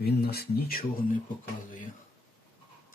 він нас нічого не показує.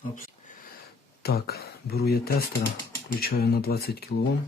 Абс- Так, беру я тестера, включаю на 20 кОм.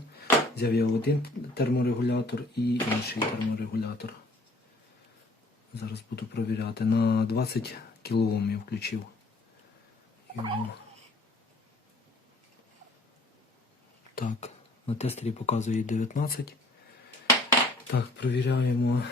Взяв я один терморегулятор і інший терморегулятор. Зараз буду провіряти. На 20 кОм я включив. Його. Так, на тестері показує 19. Так, провіряємо.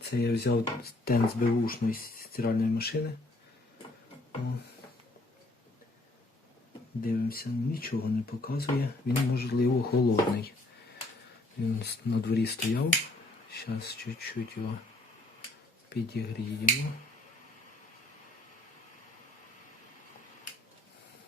Це я взяв стенд з беушної стиральної машини. Дивимося, нічого не показує. Він можливо холодний. Він на дворі стояв. Зараз чуть-чуть його підігріємо.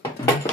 Так.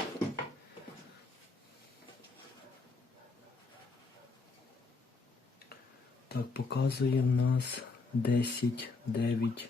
Показує нас 10, 9.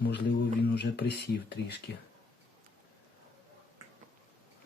Можливо, він уже присів трішки.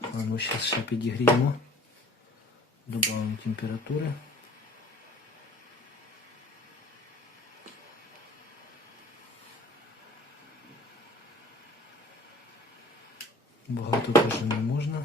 А ну зараз ще підігріємо. Добавимо температури. Багато теж не можна.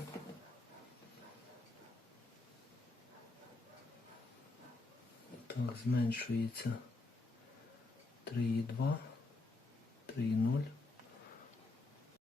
Так, зменшується 3,2, 3,0.